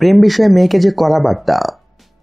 প্রেম বিষয়ে মেয়েকে যে করা বার্তা,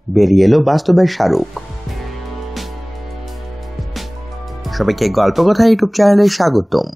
বেরিয়ে এলো বাস্তবের শাহরুখ। সবাইকে গল্প কথা ইউটিউব চ্যানেলে স্বাগতম।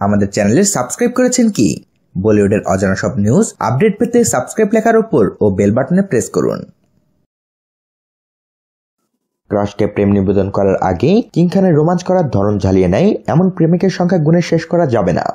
আমাদের চ্যানেলে সাবস্ক্রাইব করেছেন কি? বলিউডের অজানা সব নিউজ আপডেট পেতে সাবস্ক্রাইব লেখার উপর ও বেল বাটনে প্রেস করুন। ক্রাশকে প্রেম নিবেদন করার আগে কিং খানের রোমাঞ্চ করার ধরন ঝালিয়ে নেয়, এমন প্রেমিকের সংখ্যা গুণে শেষ করা যাবে না।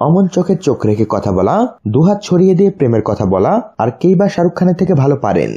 অমন চোখে চোখ রেখে কথা বলা, দুহাত ছড়িয়ে দিয়ে প্রেমের কথা বলা, আর কেই বা শাহরুখ খানের থেকে ভালো পারেন।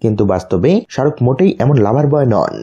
কিন্তু বাস্তবে শাহরুখ মোটেই এমন লাভার বয় নন।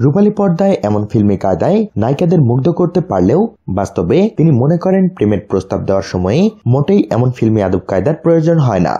রূপালী পর্দায় এমন ফিল্মি কায়দায় নায়িকাদের মুগ্ধ করতে পারলেও বাস্তবে তিনি মনে করেন প্রেমের প্রস্তাব দেওয়ার সময়ে মোটেই এমন ফিল্মি আদব কায়দার প্রয়োজন হয় না।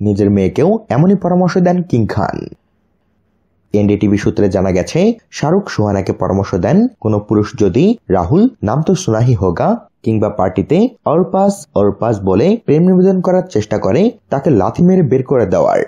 নিজের মেয়েকেও এমনই পরামর্শ দেন কিং খান। এনডিটিভি সূত্রে জানা গেছে, শাহরুখ সোহানাকে পরামর্শ দেন কোনো পুরুষ যদি রাহুল, নাম তো সোনাহি হোগা, কিংবা পার্টিতে অরপাস অরপাস বলে প্রেম নিবেদন করার চেষ্টা করে, তাকে লাথি মেরে বের করে দেওয়ার।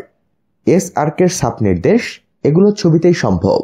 এস আর্কের সাপ নির্দেশ, এগুলো ছবিতেই সম্ভব।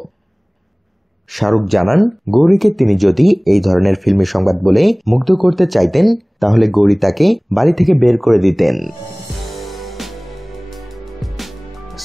শাহরুখ জানান, গৌরীকে তিনি যদি এই ধরনের ফিল্মি সংবাদ বলে মুগ্ধ করতে চাইতেন, তাহলে গৌরী তাকে বাড়ি থেকে বের করে দিতেন।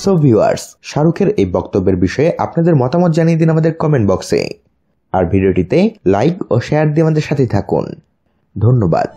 সো ভিউয়ার্স শাহরুখের এই বক্তব্যের বিষয়ে আপনাদের মতামত জানিয়ে দিন আমাদের কমেন্ট বক্সে আর ভিডিওটিতে লাইক ও শেয়ার দিয়ে আমাদের সাথে থাকুন। ধন্যবাদ।